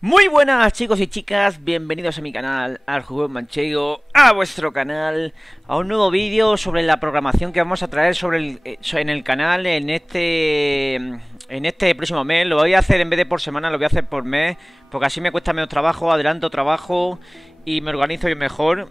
Muy buenas chicos y chicas, bienvenidos a mi canal, al Juego Manchego, a vuestro canal, a un nuevo vídeo sobre la programación que vamos a traer sobre el, eh, en el canal en este en este próximo mes. Lo voy a hacer en vez de por semana, lo voy a hacer por mes, porque así me cuesta menos trabajo, adelanto trabajo y me organizo yo mejor.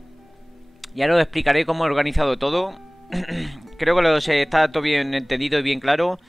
Y ahora os explicaré cómo he organizado todo. Creo que lo, está todo bien entendido y bien claro.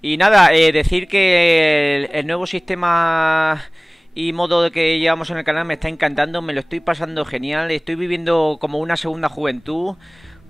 Y nada, eh, decir que el nuevo sistema y modo que llevamos en el canal me está encantando, me lo estoy pasando genial, estoy viviendo como una segunda juventud,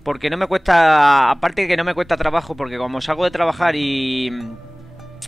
porque no me cuesta, aparte que no me cuesta trabajo, porque como salgo de trabajar y,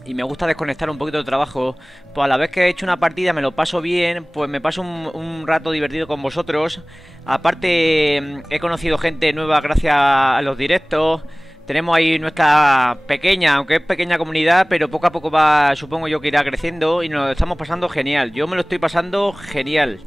y me gusta desconectar un poquito de trabajo, pues a la vez que he hecho una partida me lo paso bien, pues me paso un, un rato divertido con vosotros, aparte he conocido gente nueva gracias a los directos, tenemos ahí nuestra pequeña, aunque es pequeña comunidad, pero poco a poco va, supongo yo que irá creciendo y nos lo estamos pasando genial. Yo me lo estoy pasando genial.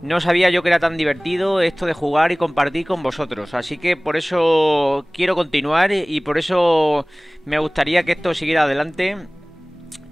No sabía yo que era tan divertido esto de jugar y compartir con vosotros. Así que por eso quiero continuar y por eso me gustaría que esto siguiera adelante.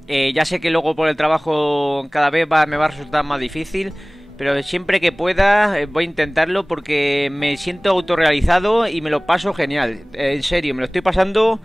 Eh, ya sé que luego por el trabajo cada vez me va a resultar más difícil. Pero siempre que pueda eh, voy a intentarlo porque me siento autorrealizado y me lo paso genial. Eh, en serio, me lo estoy pasando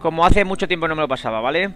como hace mucho tiempo no me lo pasaba, ¿vale?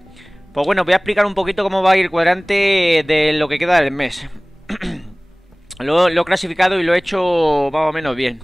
Pues bueno, voy a explicar un poquito cómo va a ir el cuadrante de lo que queda del mes. lo, lo he clasificado y lo he hecho más o menos bien.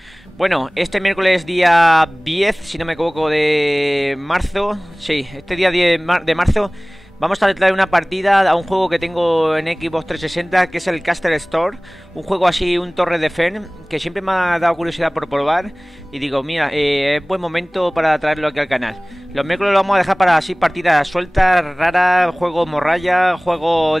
Bueno, este miércoles día 10, si no me equivoco, de marzo. Sí, este día 10 de marzo Vamos a traer una partida a un juego que tengo en Xbox 360 que es el Caster Store, un juego así, un torre de Fen, que siempre me ha dado curiosidad por probar y digo, mira, eh, es buen momento para traerlo aquí al canal. Los miércoles lo vamos a dejar para así partidas sueltas, raras, juego morralla, juego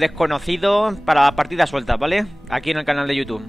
desconocido, para partidas sueltas, ¿vale? Aquí en el canal de YouTube.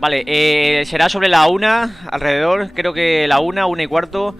Vale, eh, será sobre la una, alrededor, creo que la una, una y cuarto,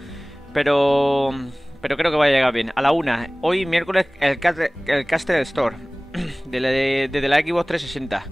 pero pero creo que va a llegar bien. A la una. Hoy miércoles el, el Castle Store. Desde de, la Xbox 360.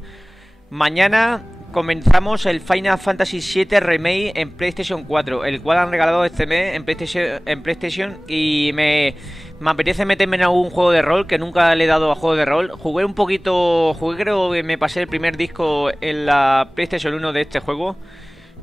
Mañana comenzamos el Final Fantasy VII Remake en PlayStation 4. El cual han regalado este mes en PlayStation, en PlayStation y me, me apetece meterme en algún juego de rol que nunca le he dado a juego de rol. Jugué un poquito, jugué creo que me pasé el primer disco en la PlayStation 1 de este juego.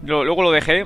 luego lo dejé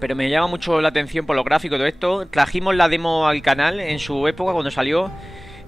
pero me llama mucho la atención por lo gráfico y todo esto. Trajimos la demo al canal en su época cuando salió.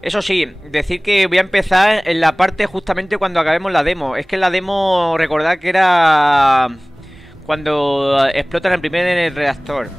Eso sí, decir que voy a empezar en la parte justamente cuando acabemos la demo. Es que la demo, recordad que era cuando explotan el primer reactor.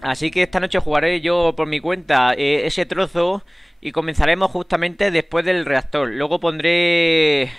Así que esta noche jugaré yo por mi cuenta eh, ese trozo y comenzaremos justamente después del reactor. Luego pondré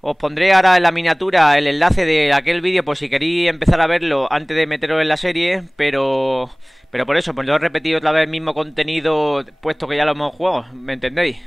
os pondré ahora en la miniatura el enlace de aquel vídeo por si queréis empezar a verlo antes de meteros en la serie, pero pero por eso, pues lo he repetido otra vez el mismo contenido puesto que ya lo hemos jugado, ¿me entendéis?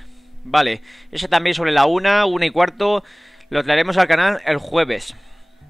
Vale, ese también sobre la una, una y cuarto, lo traeremos al canal el jueves,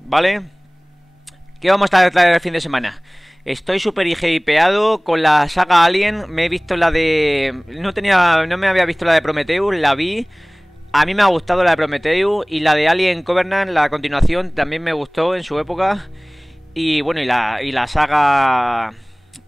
¿vale? ¿Qué vamos a traer el fin de semana? Estoy súper hypeado con la saga Alien, me he visto la de... No tenía... no me había visto la de Prometheus, la vi... A mí me ha gustado la de Prometheus y la de Alien Covenant, la continuación, también me gustó en su época. Y bueno, y la, y la saga.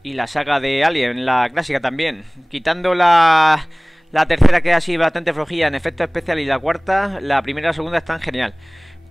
Y la saga de Alien, la clásica también. Quitando la, la tercera que ha sido bastante flojilla en efecto especial y la cuarta, la primera y la segunda están genial.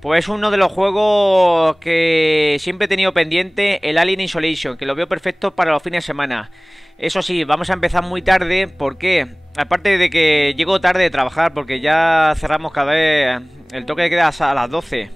Pues uno de los juegos que siempre he tenido pendiente, el Alien Isolation, que lo veo perfecto para los fines de semana. Eso sí, vamos a empezar muy tarde, ¿por qué? Aparte de que llego tarde de trabajar porque ya cerramos cada vez el toque de queda a las 12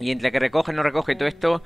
y entre que recoge, no recoge todo esto,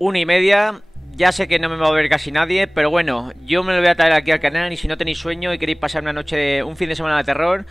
una y media. Ya sé que no me va a ver casi nadie, pero bueno, yo me lo voy a traer aquí al canal y si no tenéis sueño y queréis pasar una noche, un fin de semana de terror,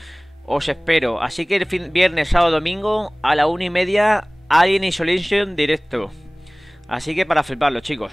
os espero. Así que el fin, viernes, sábado, domingo a la una y media, Alien Isolation directo. Así que para fliparlo, chicos.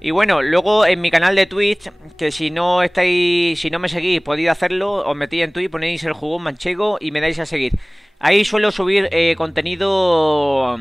Y bueno, luego en mi canal de Twitch, que si no estáis, si no me seguís, podéis hacerlo, os metís en Twitch, ponéis el jugón manchego y me dais a seguir. Ahí suelo subir eh, contenido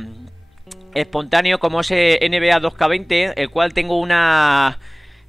espontáneo como ese NBA 2K20, el cual tengo una...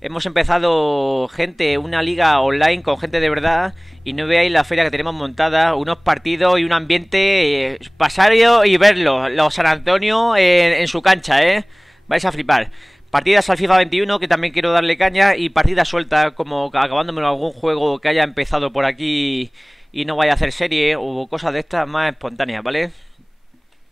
Hemos empezado gente, una liga online con gente de verdad y no veáis la feria que tenemos montada, unos partidos y un ambiente eh, pasario y verlo, los San Antonio en, en su cancha, ¿eh? Vais a flipar. Partidas al FIFA 21, que también quiero darle caña, y partidas sueltas, como acabándome algún juego que haya empezado por aquí y no vaya a hacer serie, o cosas de estas más espontáneas, ¿vale?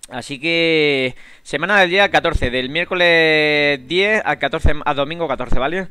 Así que semana del día 14, del miércoles 10 al 14 a domingo 14, ¿vale?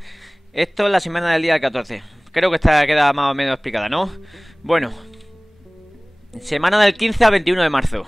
Esto es la semana del día 14. Creo que esta queda más o menos explicada, ¿no? Bueno, semana del 15 al 21 de marzo.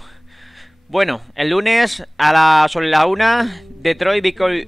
Bueno, el lunes a la, sobre la una, Detroit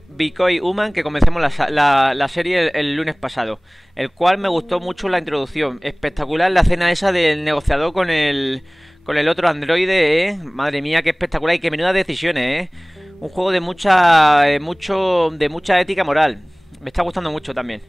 Bicoy Human, que comencemos la, serie el, lunes pasado. El cual me gustó mucho la introducción. Espectacular la escena esa del negociador con el, con el otro androide, ¿eh? Madre mía, qué espectacular y qué menudas decisiones, ¿eh? Un juego de mucha, mucho, de mucha ética moral. Me está gustando mucho también.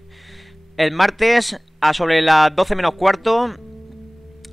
El martes, a sobre las 12 menos cuarto,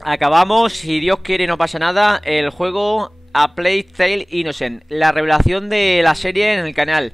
acabamos, si Dios quiere no pasa nada, el juego a Play Tale Innocent, la revelación de la serie en el canal.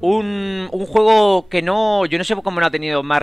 Un, un, juego que no. Yo no sé cómo no ha tenido más,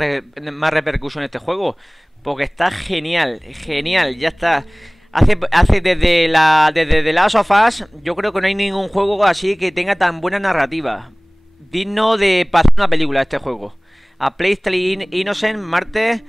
más repercusión este juego. Porque está genial, genial, ya está. Hace, hace desde la desde The Last of Us, yo creo que no hay ningún juego así que tenga tan buena narrativa. Digno de pasar una película este juego. A Tale Innocent, martes,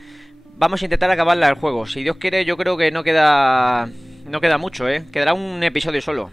vamos a intentar acabarla el juego. Si Dios quiere, yo creo que no queda no queda mucho, ¿eh? Quedará un episodio solo.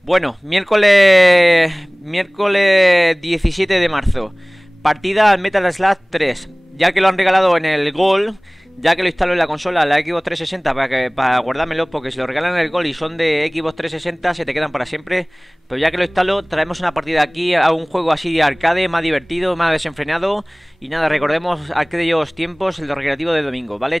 Bueno, miércoles... Miércoles 17 de marzo. Partida al Metal Slug 3. Ya que lo han regalado en el Gol, ya que lo instalo en la consola, la Xbox 360, para, que, para guardármelo, porque si lo regalan el Gol y son de Xbox 360, se te quedan para siempre. Pero ya que lo instalo, traemos una partida aquí a un juego así de arcade, más divertido, más desenfrenado. Y nada, recordemos aquellos tiempos, el recreativo de domingo, ¿vale,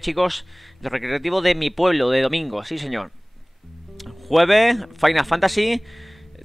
chicos? El recreativo de mi pueblo, de domingo, sí, señor. Jueves, Final Fantasy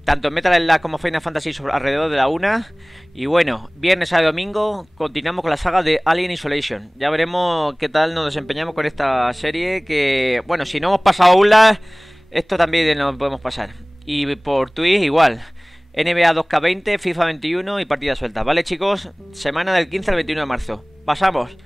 tanto en Metal Slug como Final Fantasy alrededor de la una. Y bueno, viernes a domingo continuamos con la saga de Alien Isolation. Ya veremos qué tal nos desempeñamos con esta serie. Que, bueno, si no hemos pasado aula, esto también nos podemos pasar. Y por Twitch igual. NBA 2K20, FIFA 21 y partidas sueltas. ¿Vale, chicos? Semana del 15 al 21 de marzo. Pasamos.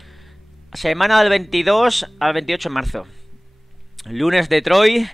Semana del 22 al 28 de marzo. Lunes Detroit.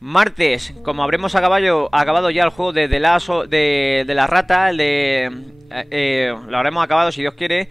Martes, como habremos acabado, acabado ya el juego de, de, la, de, de la rata, el de, eh, eh, lo habremos acabado si Dios quiere,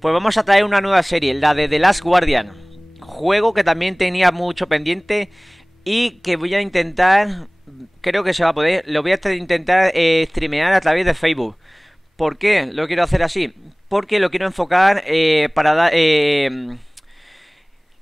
pues vamos a traer una nueva serie, la de The Last Guardian. Juego que también tenía mucho pendiente y que voy a intentar, creo que se va a poder, lo voy a intentar eh, streamear a través de Facebook. ¿Por qué lo quiero hacer así? Porque lo quiero enfocar para dar...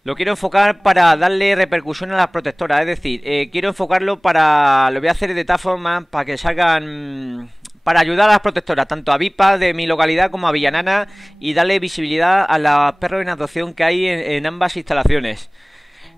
Lo quiero enfocar para darle repercusión a las protectoras, es decir, eh, quiero enfocarlo para... Lo voy a hacer de tal forma para que salgan... Para ayudar a las protectoras, tanto a VIPA de mi localidad como a Villanana y darle visibilidad a la perros en adopción que hay en, ambas instalaciones.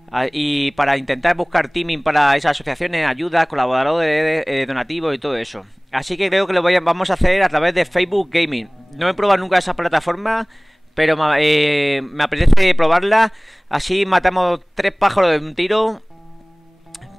Ah, y para intentar buscar teaming para esas asociaciones, ayudas, colaboradores, eh, donativos y todo eso. Así que creo que lo vamos a hacer a través de Facebook Gaming. No he probado nunca esa plataforma pero eh, me apetece probarla. Así matamos tres pájaros de un tiro.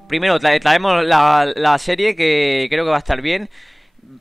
Primero traemos la, la, serie que creo que va a estar bien.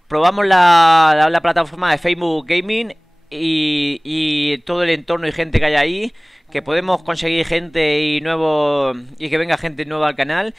Probamos la, la, plataforma de Facebook Gaming y, y, todo el entorno y gente que hay ahí. Que podemos conseguir gente y nuevo y que venga gente nueva al canal.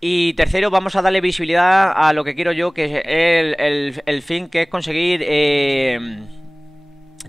Y tercero, vamos a darle visibilidad a lo que quiero yo, que es el, el, el fin, que es conseguir... Eh,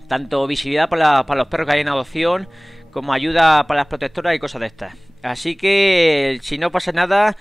tanto visibilidad para, los perros que hay en adopción, como ayuda para las protectoras y cosas de estas. Así que, si no pasa nada,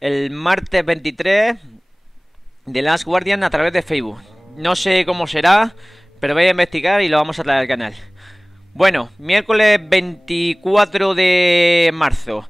el martes 23 de Last Guardian a través de Facebook. No sé cómo será, pero voy a investigar y lo vamos a traer al canal. Bueno, miércoles 24 de marzo.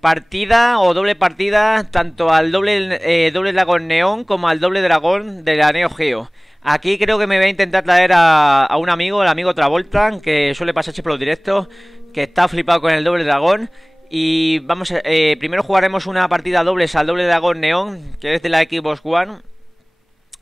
Partida o doble partida tanto al doble, eh, doble dragón neón como al doble dragón de la Neo Geo. Aquí creo que me voy a intentar traer a, un amigo, el amigo Travolta, que suele pasar siempre los directos, que está flipado con el doble dragón. Y vamos, eh, primero jugaremos una partida dobles al doble dragón neón, que es de la Xbox One,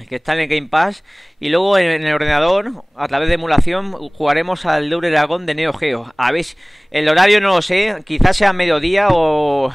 que está en el Game Pass. Y luego en, el ordenador, a través de emulación, jugaremos al doble dragón de Neo Geo. A ver, el horario no lo sé, quizás sea mediodía o,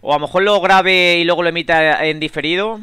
o a lo mejor lo grabe y luego lo emita en diferido.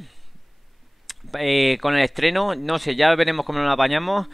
Eh, con el estreno. No sé, ya veremos cómo nos apañamos.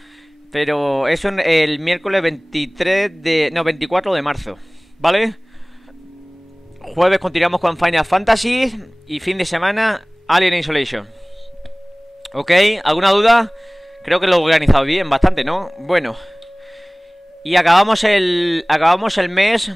Pero eso el miércoles 23 de... No, 24 de marzo. ¿Vale? Jueves continuamos con Final Fantasy. Y fin de semana, Alien Isolation. ¿Ok? ¿Alguna duda? Creo que lo he organizado bien, bastante, ¿no? Bueno. Y acabamos el, acabamos el mes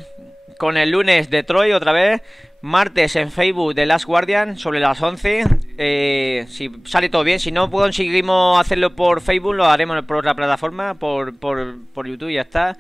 con el lunes de Troy otra vez. Martes en Facebook de Last Guardian sobre las 11. Eh, si sale todo bien, si no conseguimos hacerlo por Facebook, lo haremos por otra plataforma, por, por, por YouTube ya está.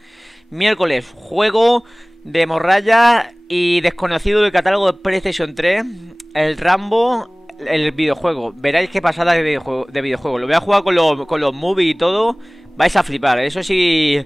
Miércoles, juego de morralla y desconocido del catálogo de PlayStation 3. El Rambo, el videojuego. Veráis qué pasada de videojuego. De videojuego. Lo voy a jugar con, los, con los movies y todo. Vais a flipar. Eso sí,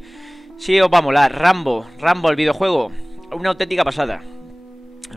sí os va a molar. Rambo, Rambo, el videojuego. Una auténtica pasada.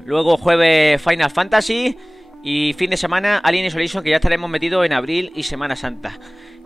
Luego jueves Final Fantasy y fin de semana Alien Isolation que ya estaremos metidos en abril y Semana Santa.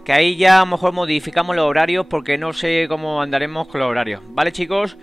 Que ahí ya a lo mejor modificamos los horarios porque no sé cómo andaremos con los horarios. ¿Vale chicos?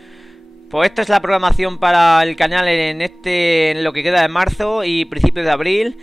Pues esta es la programación para el canal en este en lo que queda de marzo y principios de abril.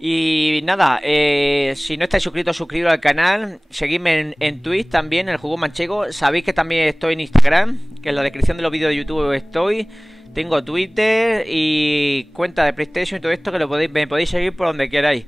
Y nada, eh, si no estáis suscritos, suscribiros al canal. Seguidme en, en Twitch también, el juego manchego. Sabéis que también estoy en Instagram, que en la descripción de los vídeos de YouTube estoy. Tengo Twitter y cuenta de PlayStation y todo esto que lo podéis, me podéis seguir por donde queráis.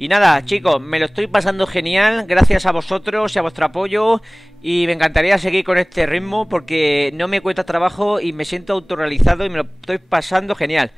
Y nada, chicos, me lo estoy pasando genial, gracias a vosotros y a vuestro apoyo. Y me encantaría seguir con este ritmo porque no me cuesta trabajo y me siento autorrealizado y me lo estoy pasando genial.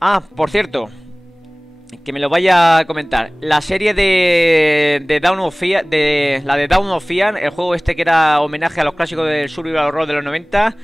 Ah, por cierto, que me lo vaya a comentar. La serie de, de Down of Fear, de, la de Down of Fear, el juego este que era homenaje a los clásicos del Survival Horror de los 90,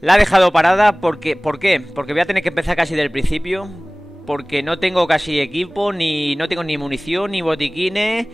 la he dejado parada porque, ¿por qué? Porque voy a tener que empezar casi del principio, porque no tengo casi equipo, ni no tengo ni munición, ni botiquines,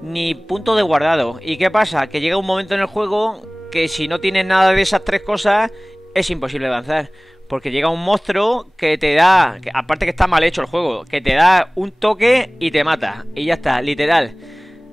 ni punto de guardado. ¿Y qué pasa? Que llega un momento en el juego que si no tienes nada de esas tres cosas, es imposible avanzar. Porque llega un monstruo que te da, aparte que está mal hecho el juego, que te da un toque y te mata. Y ya está, literal.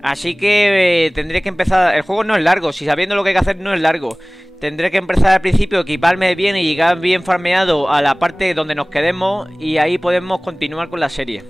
Así que eh, tendré que empezar... El juego no es largo, si sabiendo lo que hay que hacer no es largo. Tendré que empezar al principio, equiparme bien y llegar bien farmeado a la parte donde nos quedemos y ahí podemos continuar con la serie.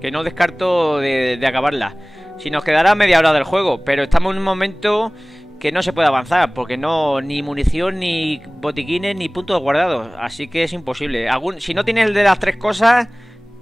Que no descarto de, acabarla. Si nos quedará media hora del juego, pero estamos en un momento que no se puede avanzar, porque no, ni munición, ni botiquines, ni puntos guardados. Así que es imposible. Si no tienes el de las tres cosas,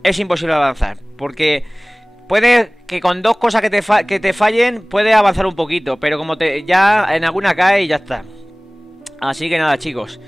es imposible avanzar. Porque puede que con dos cosas que te, que te fallen, puedes avanzar un poquito. Pero como te ya en alguna cae y ya está. Así que nada, chicos.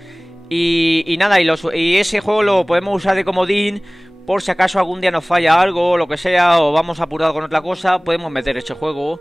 Y, nada, y, y ese juego lo podemos usar de comodín por si acaso algún día nos falla algo o lo que sea, o vamos apurado con otra cosa, podemos meter este juego.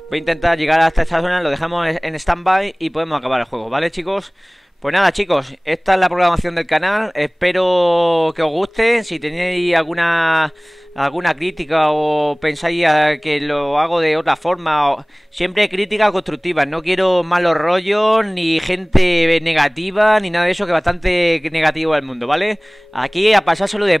Voy a intentar llegar hasta esta zona, lo dejamos en stand-by y podemos acabar el juego, ¿vale chicos? Pues nada chicos, esta es la programación del canal, espero que os guste, si tenéis alguna alguna crítica o pensáis que lo hago de otra forma, siempre críticas constructivas, no quiero malos rollos, ni gente negativa, ni nada de eso, que es bastante negativo el mundo, ¿vale? Aquí a pasárselo de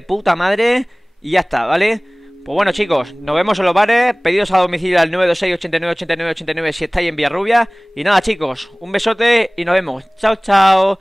puta madre y ya está, ¿vale? Pues bueno chicos, nos vemos en los bares, pedidos a domicilio al 926 89 89 89 si estáis en Villarrubia. Y nada chicos, un besote y nos vemos. Chao, chao.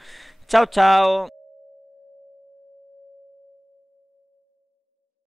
Chao, chao.